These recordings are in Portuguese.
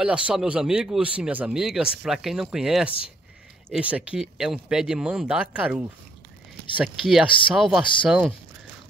Olha só meus amigos e minhas amigas, para quem não conhece, esse aqui é um pé de mandacaru. Isso aqui é a salvação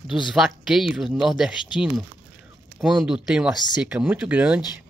dos vaqueiros nordestinos. Quando tem uma seca muito grande,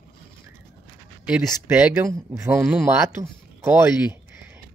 eles pegam, vão no mato, colhem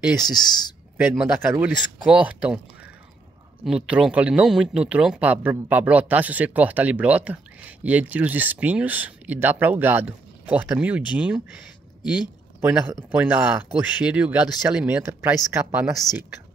esses pés de mandacaru, eles cortam no tronco ali, não muito no tronco, para brotar, se você cortar ele brota, e ele tira os espinhos e dá para o gado corta miudinho e põe na, põe na cocheira e o gado se alimenta para escapar na seca.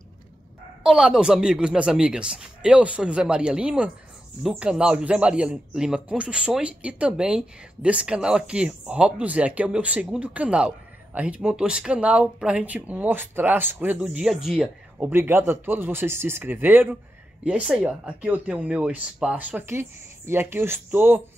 Olá meus amigos, minhas amigas, eu sou José Maria Lima do canal José Maria Lima Construções e também desse canal aqui, Rob do Zé, que é o meu segundo canal. A gente montou esse canal para a gente mostrar as coisas do dia a dia. Obrigado a todos vocês que se inscreveram. E é isso aí, ó. Aqui eu tenho o meu espaço aqui e aqui eu estou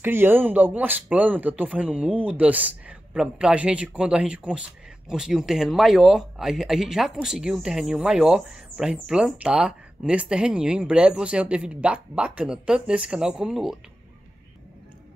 criando algumas plantas, estou fazendo mudas para a gente, quando a gente cons conseguir um terreno maior, a, a gente já conseguiu um terreninho maior para a gente plantar nesse terreninho. Em breve você vai ter vídeo bacana, tanto nesse canal como no outro.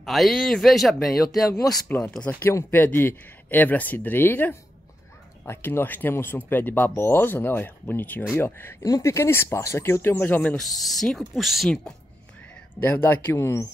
Aí veja bem, eu tenho algumas plantas. Aqui é um pé de evra cidreira. Aqui nós temos um pé de babosa, né? Olha, bonitinho aí, ó. E num pequeno espaço. Aqui eu tenho mais ou menos 5 por 5. Deve dar aqui um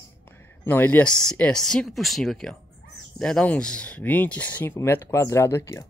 não, ele é, é 5 por 5 aqui, ó. Deve dar uns 25 metros quadrados aqui, ó.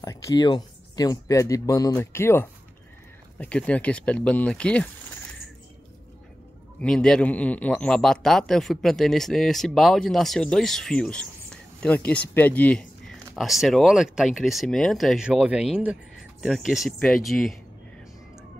Aqui eu tenho um pé de banana aqui, ó. Aqui eu tenho aqui esse pé de banana aqui. Me deram um, uma, uma, batata, eu fui plantei nesse, nesse balde, nasceu dois fios. Tenho aqui esse pé de acerola que está em crescimento, é jovem ainda. Tenho aqui esse pé de,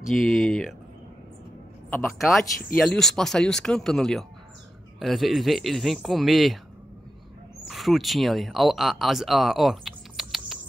de abacate e ali os passarinhos cantando ali, ó. Eles vêm, eles vêm comer frutinha ali. A, a, a, ó,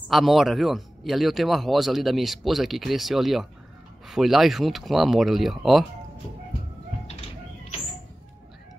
a mora, viu? E ali eu tenho uma rosa ali da minha esposa que cresceu ali, ó. Foi lá junto com a mora ali, ó.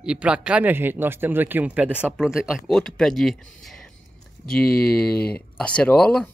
E pra cá, minha gente, nós temos aqui um pé dessa planta, outro pé de, de acerola.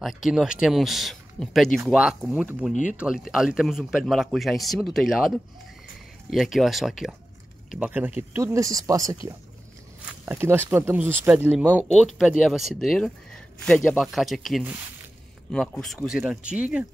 Aqui nós temos um pé de guaco muito bonito. Ali, ali temos um pé de maracujá em cima do telhado. E aqui, olha só aqui, ó. Que bacana aqui, tudo nesse espaço aqui, ó. Aqui nós plantamos os pés de limão, outro pé de erva cidreira, pé de abacate aqui numa cuscuzeira antiga.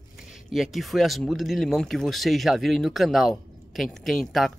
E aqui foi as mudas de limão que vocês já viram aí no canal. Quem, quem tá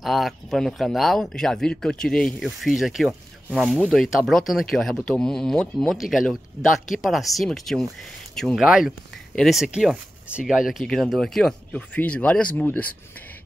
acompanhando o canal, já viram que eu tirei, eu fiz aqui, ó, uma muda aí, tá brotando aqui, ó, já botou um monte, um monte de galho. Daqui para cima, que tinha um, tinha um galho, era esse aqui, ó, esse galho aqui grandão aqui, ó, eu fiz várias mudas.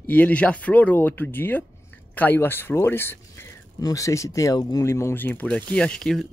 E ele já florou outro dia, caiu as flores. Não sei se tem algum limãozinho por aqui. Acho que o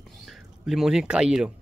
limãozinho caíram.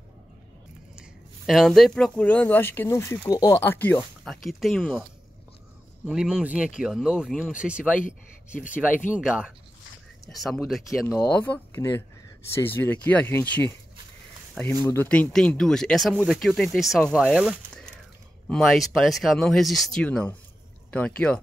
É, andei procurando, acho que não ficou. Ó, aqui, ó. Aqui tem um, ó. Um limãozinho aqui, ó. Novinho. Não sei se vai, se, se vai vingar. Essa muda aqui é nova. Que nem vocês viram aqui. A gente, a gente mudou. Tem, tem duas. Essa muda aqui eu tentei salvar ela. Mas parece que ela não resistiu, não. Então aqui, ó.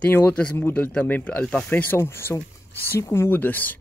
Tem outras mudas ali também, ali para frente, são, são cinco mudas.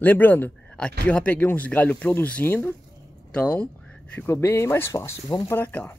Lembrando, aqui eu já peguei uns galhos produzindo, então ficou bem mais fácil. Vamos para cá.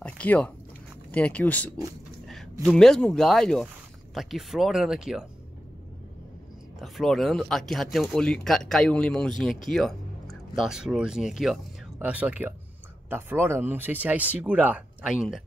Aqui, ó, tem aqui os... Do mesmo galho, ó, tá aqui florando aqui, ó. Tá florando. Aqui já tem um, caiu um limãozinho aqui, ó. Das florzinhas aqui, ó. Olha só aqui, ó. Tá florando, não sei se vai segurar ainda.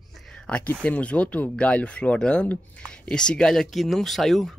Aqui temos outro galho florando. Esse galho aqui não saiu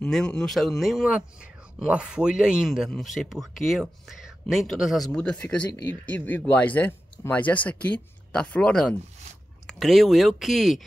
nem, não saiu nenhuma uma folha ainda. Não sei porquê. Nem todas as mudas ficam iguais, né? Mas essa aqui tá florando. Creio eu que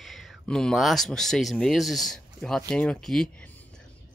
no máximo seis meses eu já tenho aqui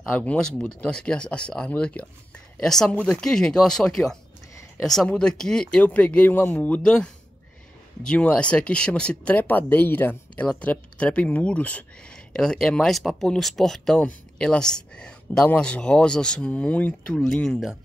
algumas mudas. Então essa aqui as, as, as mudas aqui, ó. Essa muda aqui, gente, olha só aqui, ó. Essa muda aqui eu peguei uma muda de uma. Essa aqui chama-se trepadeira. Ela trepa, trepa, em muros. Ela é mais para pôr nos portão. Elas dá umas rosas muito lindas.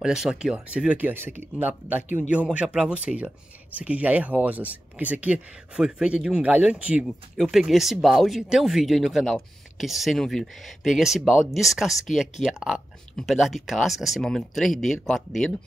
Olha só aqui, ó. Você viu aqui, ó. Isso aqui, na, daqui um dia eu vou mostrar para vocês, ó. Isso aqui já é rosas. Porque isso aqui foi feito de um galho antigo. Eu peguei esse balde. Tem um vídeo aí no canal. Que vocês não viram. Peguei esse balde, descasquei aqui a, um pedaço de casca, assim, mais ou menos 3 dedos, 4 dedos.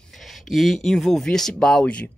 E envolvi esse balde.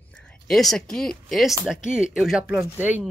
Esse aqui, esse daqui eu já plantei,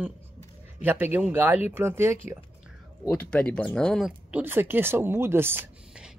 já peguei um galho e plantei aqui, ó. Outro pé de banana, tudo isso aqui são mudas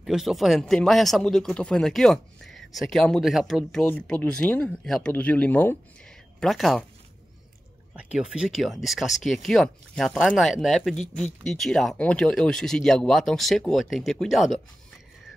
que eu estou fazendo. Tem mais essa muda que eu estou fazendo aqui, ó. Isso aqui é uma muda já produzindo, já produziu limão. Pra cá, ó. Aqui eu fiz aqui, ó. Descasquei aqui, ó. Já tá na, na época de, de, de, tirar. Ontem eu, eu, esqueci de aguar, então secou. Tem que ter cuidado, ó.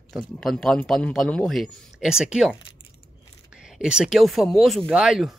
Então, pra, pra, pra, pra não morrer. Esse aqui, ó. Esse aqui é o famoso galho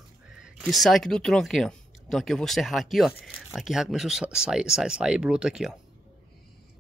que sai aqui do tronco aqui, ó. Então aqui eu vou serrar aqui, ó. Aqui já começou a sair, sair, sair broto aqui, ó.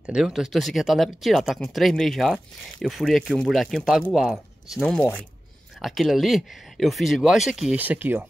Entendeu? Então, então esse aqui já tá na época de tirar. Tá com três meses já. Eu furei aqui um buraquinho para aguar, ó. Senão morre. Aquele ali, eu fiz igual esse aqui. Esse aqui, ó.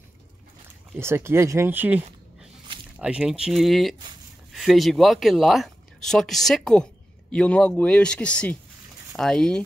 Esse aqui a gente a gente fez igual aquele lá, só que secou. E eu não aguei, eu esqueci. Aí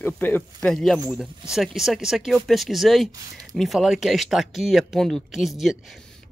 eu, eu, perdi a muda. Isso aqui, isso, aqui, isso aqui eu pesquisei, me falaram que a estaquia pondo 15 dias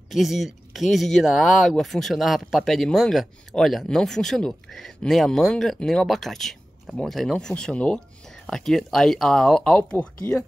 15, 15 dias na água, funcionava para papel de manga. Olha, não funcionou. Nem a manga, nem o abacate. Tá bom? Isso aí não funcionou. Aqui a, a, a alporquia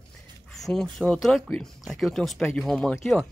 funcionou tranquilo. Aqui eu tenho uns pés de romã aqui, ó.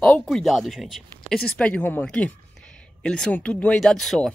Olha o cuidado, gente. Esses pés de romã aqui, eles são tudo de uma idade só.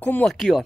Como aqui, ó,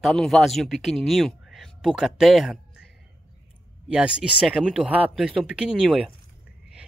tá num vasinho pequenininho, pouca terra, e, as, e seca muito rápido, então eles estão pequenininho aí, ó.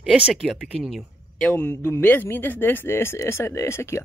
Esse aqui, ó, pequenininho, é o, do mesmo desse, desse, desse, desse, desse aqui, ó.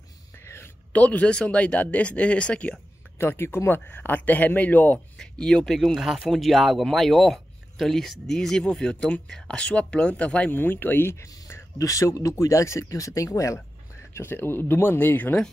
Todos eles são da idade desse, desse aqui, ó. Então aqui como a, a terra é melhor e eu peguei um garrafão de água maior, então ele desenvolveu. Então a sua planta vai muito aí do seu do cuidado que você, que você tem com ela. Do manejo, né?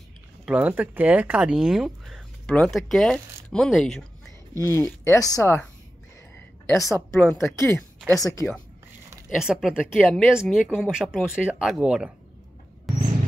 Planta quer carinho, planta quer manejo. E essa essa planta aqui, essa aqui, ó. Essa planta aqui é a mesminha que eu vou mostrar para vocês agora.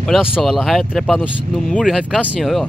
Olha só, ela vai trepar no, no muro e vai ficar assim, ó.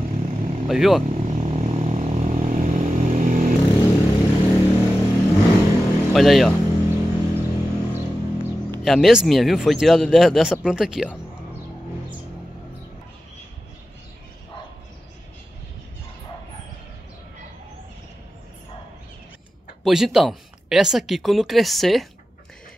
Ver, ó. Olha aí, ó. É a mesminha, viu? Foi tirada de, dessa planta aqui, ó. Pois então, essa aqui quando crescer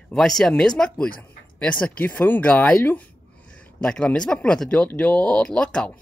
vai ser a mesma coisa. Essa aqui foi um galho daquela mesma planta de outro, de outro local.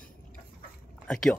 Aqui, ó.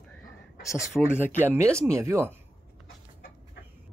Essas flores aqui é a mesminha, viu?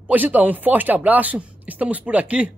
Pois então, um forte abraço. Estamos por aqui.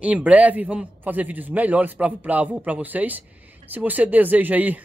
Em breve vamos fazer vídeos melhores para vocês. Se você deseja aí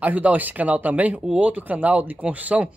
ajudar esse canal também, o outro canal de construção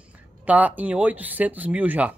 tá em 800 mil já.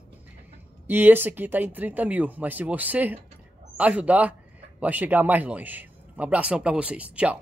E esse aqui tá em 30 mil. Mas se você ajudar, vai chegar mais longe. Um abração para vocês. Tchau.